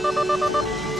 なるほどね。